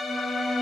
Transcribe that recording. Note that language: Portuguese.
Música